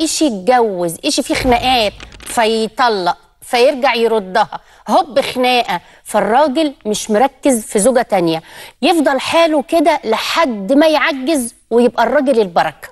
إيش يتجوز إيش في خناقات فيطلق فيرجع يردها. هوب خناقة. فالراجل مش مركز في زوجة تانية. يفضل حاله كده لحد ما يعجز ويبقى الراجل البركة.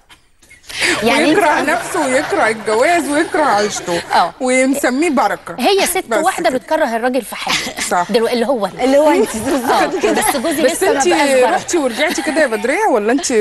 يعني أنت- ويكره نفسه ويكره الجواز ويكره عيشته. آه. ونسميه بركة. هي ست واحدة كده. بتكره الراجل في حاجة. صح. دلوقتي اللي هو. اللي هو انت آه. بس جوزي بس انت رحتي ورجعتي كده يا بدرية ولا انت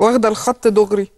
واخدة الخط دغري؟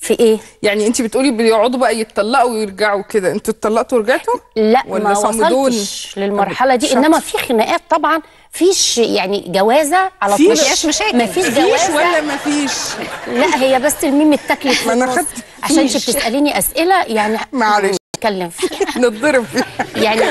في إيه يعني انت بتقولي بيقعدوا بقى يتطلقوا ويرجعوا كده أنتوا اتطلقتوا ورجعتوا لا ولا ما صمدون؟ وصلتش للمرحلة دي. إنما في خناقات طبعا فيش يعني جوازة على فيش. طول مفيهاش مشاكل. ما فيش فيش جوازه ولا ما فيش لا هي بس الميم اتاكلت ما النص. خدت عشان انت. بتسأليني أسئلة يعني معلش. نتكلم فيها نتضرب فيها يعني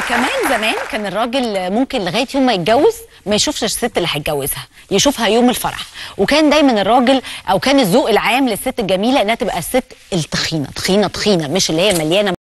كمان زمان كان الراجل ممكن لغاية يوم ما يتجوز ما يشوفش الست اللي هيتجوزها يشوفها يوم الفرح. وكان دايما الراجل أو كان الذوق العام للست الجميلة إنها تبقى الست التخينة تخينة تخينة مش اللي هي مليانة